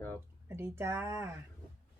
ครับสวัสดีจ้า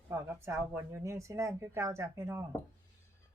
บอกกับสาวบนอยู่นิวซีแลนด์คือเก่าจากพี่น้อง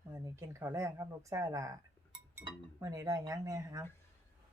เมื่อนี้กินข้าวแรงครับลูกชายล่ะอืมเมื่อนี้ได้หยังเนี่ยครับ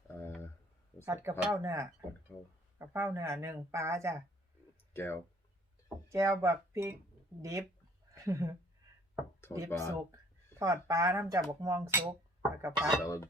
เอ่อผัดกะเพราเนื้อผัดกะเพรา กะเพราเนื้อหนึ่งปลาจ้ะ แก้ว แจ่วบักพริกดิบ ทอดดิบปลาสุกทอดปลาน้ำจับบกม่วงสุกแล้วก็ผัดสลัด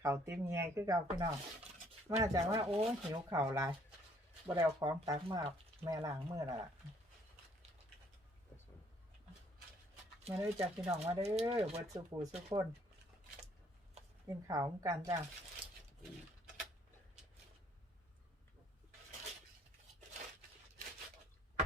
ข้าวติ้มใหญ่คือเก่าพี่น้องมาจากว่าโอ้หิวข้าวหลายบ่ได้เอาของตักมาแม่ล้างมือแล้วล่ะมาเด้อจ้ะพี่น้องมาเด้อเบิดสุขูสุกคนกินข้าวเหมือนกันจ้ะ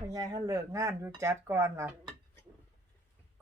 พยายให้เลิกงานอยู่จัดก่อนล่ะ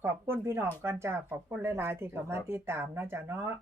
ขอบคุณพี่น้องกันจ้าขอบคุณหลายๆที่เข้ามาติดตามเนาะจ้ะเนาะ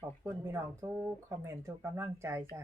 ขอบคุณพี่น้องทุกคอมเมนต์ทุกกำลังใจจ้ะ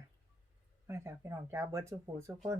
มาจากพี่น้องจ้าเบิร์ดสุขูสุกคน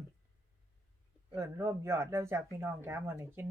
เอิ่นร่วมยอดแล้วจากพี่น้องจ้ามาเนี่กิน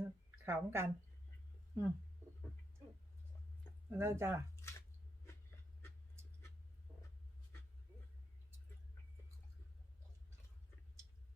ข้าวเหมือนกัน อืมแล้วจ้า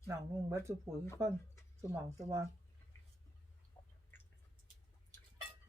น้องนุ่งเบิร์ดสุขูทุกคนส มองสมอง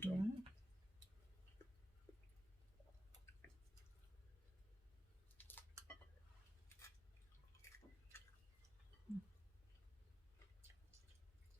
อืม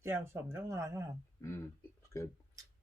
เจียวสมต้องนอนนะครับอืม good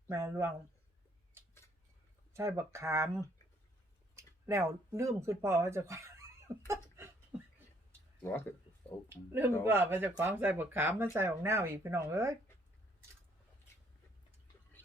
แม่ลวง ใช่บักขาม แล้วลืมคือพอว่าจะ I like it oh ลืมว่ามันจะของใส่บักขามมันใส่ของแนวอีกพี่น้องเอ้ย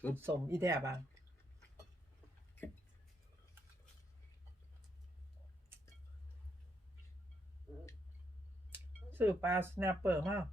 good สมอีแดบอะซื้อปลาสแนปเปอร์มาก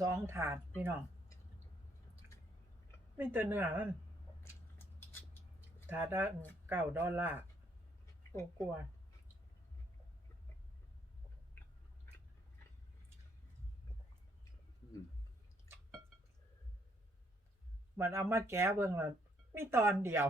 สองถาดพี่น้องไม่แต่เนื้อมันถาดละเก้าดอลลาร์โอ้กลัว อืม มันเอามาแก้เบิ่งและมีตอนเดียว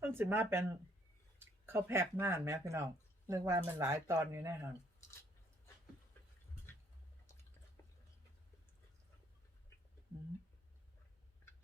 มันสิมาเป็นเขาแพ็กม่านไหมพี่น้องนึกว่ามันหลายตอนอยู่แน่นอน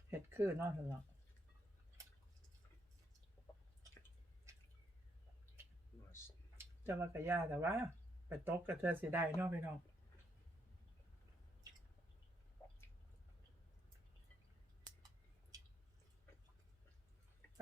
เห็ดคือนอกสำหรับจะว่ากระยาแต่ว่า ไปตกกระเทือสิได้นอกพี่น้อง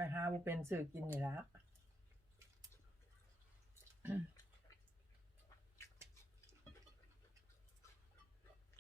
ไปหาบุเป็นสื่อกินอยู่แล้ว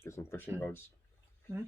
get some fishing rods Hmm?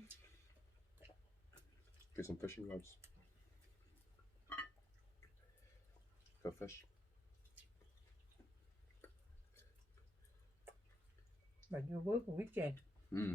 get some fishing rods for fish แบบอยู่เวิร์กวิกเกน mm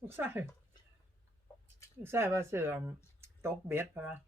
ลูกชายลูกชายว่าเสื่อมตกเบ็ดพะนะ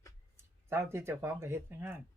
เจ้าที่เจ้าของก็เฮ็ดง่ายๆ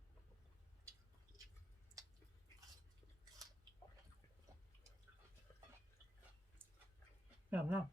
น้ำเนาะ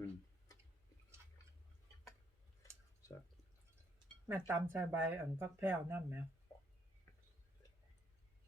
mm so แม่ตำใส่ใบอันฟักแพรวน้ำแม่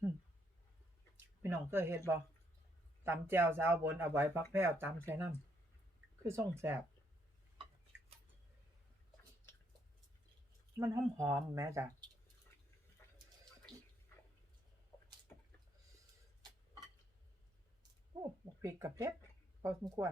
หึพี่น้องเคยเฮ็ดบ่ตำแจ่วสาวบนเอาใบฟักแพรวตำใส่น้ำคือส่งแสบ มันหอมหอมแม่จ้ะโอ้บักพริกกับเพชรพอสมควร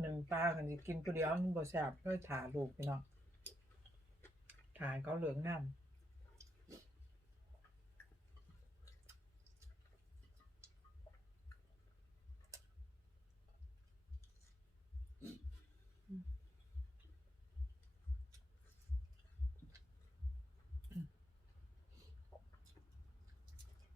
หนึ่งปลากันสิกินตัวเดียวมันบ่แซ่บด้วยถาลูกพี่น้องถ่านเขาเหลืองน้ำ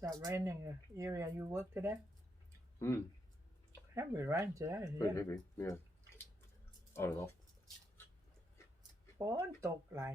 สับแ raining area you work today? Mm. heavy rain today Pretty yeah. heavy. Yeah. On and off. ฝนตกหลาย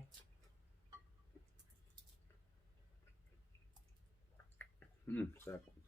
Mm. Exactly.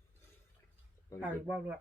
Very เอาอีก good. บ่ด้วย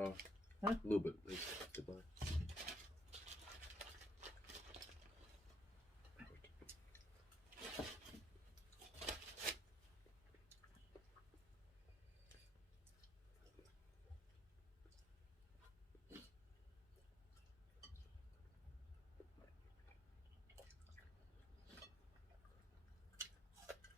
Uh, Huh? A little bit. Thanks. Goodbye.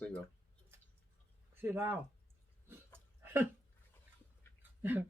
Tack snälla. สิเล่า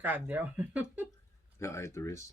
การเดียว Yeah, I ate the wrist.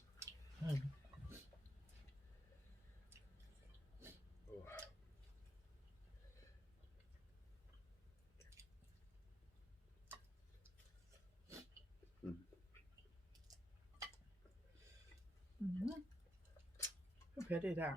Mm. Oh. อืมเผ็ดอีกอะ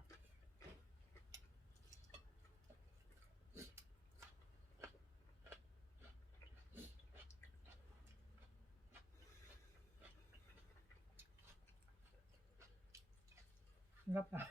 งับเอา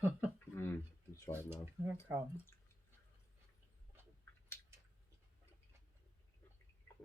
Mm. Let's try it now. งับเขา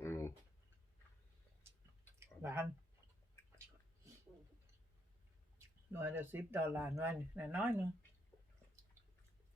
Mm. หวานหน่วยละสิบดอลลาร์หน่วยนี่น้อยๆหนึง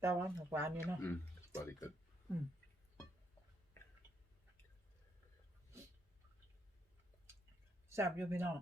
แต่ว่าหวานอยู่เนาะ Mm. It's bloody good. แซ่บอยู่พี่น้อง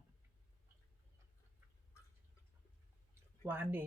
หวานดี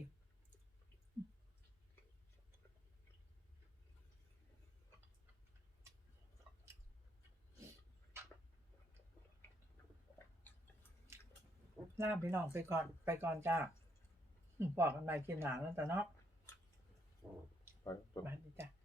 ลาพี่น้องไปก่อนไปก่อนจ้าอืมบอกกันไปกินหลังแล้วแต่เนาะ Bye. ไปดีจ้ะ